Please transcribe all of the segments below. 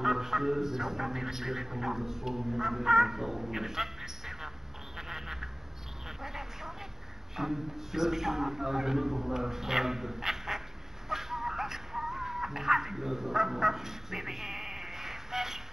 ulaştığı zekalı bir konuda sorumluluğu altında olmuş. Şimdi söz aydınlık olarak konuşuruz.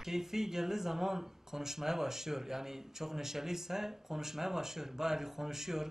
Keyfi geldiği zaman konuşmaya başlıyor. Yani çok neşeliyse konuşmaya başlıyor. Bayağı bir konuşuyor.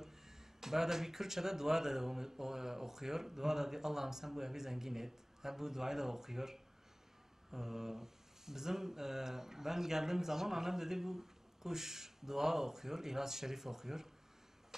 Bayağı da bir Kürtçe'de dua da o- okuyor. Dua da diyor Allah'ım sen bu evi zengin et. Hep bu duayı da okuyor. Ee, Bizim e, ben geldiğim zaman annem dedi bu kuş dua okuyor, İhlas Şerif okuyor.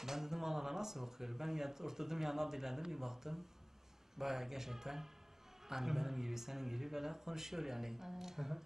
Ben dedim Allah nasıl okuyor? Ben yat, oturdum yanına dilendim bir baktım. Bayağı gerçekten hani benim gibi senin gibi böyle konuşuyor yani.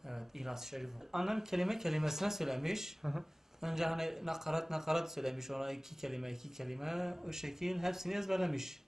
Evet, İhlas Şerif. Annem kelime kelimesine söylemiş. Hı hı. Önce hani nakarat nakarat söylemiş ona iki kelime iki kelime o şekil hepsini ezberlemiş.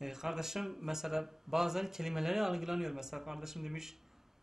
Ee, kardeşim mesela bazen kelimeleri algılanıyor. Mesela kardeşim demiş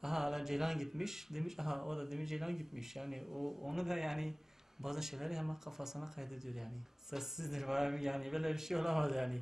aha hala Ceylan gitmiş demiş aha o da demiş Ceylan gitmiş. Yani o onu da yani bazı şeyleri hemen kafasına kaydediyor yani. Sessizdir bayağı yani böyle bir şey olamaz yani.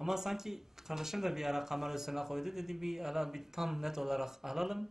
Ama sanki kardeşim de bir ara kamera üstüne koydu dedi bir ala bir tam net olarak alalım.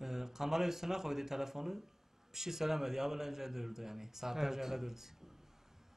Ee, kamera üstüne koydu telefonu bir şey söylemedi ya böyle şey durdu yani saatlerce evet. öyle durdu.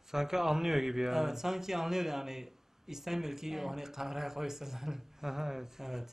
Sanki anlıyor gibi yani. Evet sanki anlıyor yani istemiyor ki evet. hani kameraya koysunlar. evet. Evet.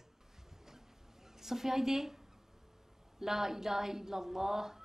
Sıfır haydi. La ilahe illallah.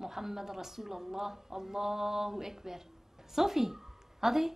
محمد رسول الله. الله أكبر. صفي هذه؟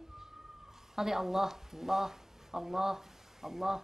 هذه الله. الله. الله. الله.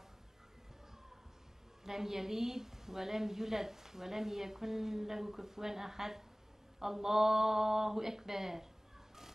لم يلد ولم يولد ولم يكن له كفوا أحد. الله أكبر.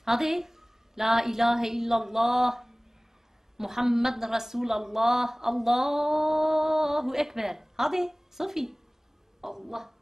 هذه؟ لا إله إلا الله. محمد رسول الله. الله أكبر. هذه؟ صفي الله.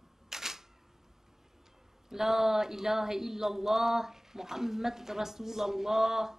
La ilahe illallah Muhammed Resulallah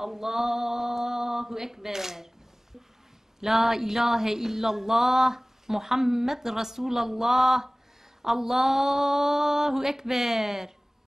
Allahu Ekber. La ilahe illallah Muhammed Resulallah Allahu Ekber.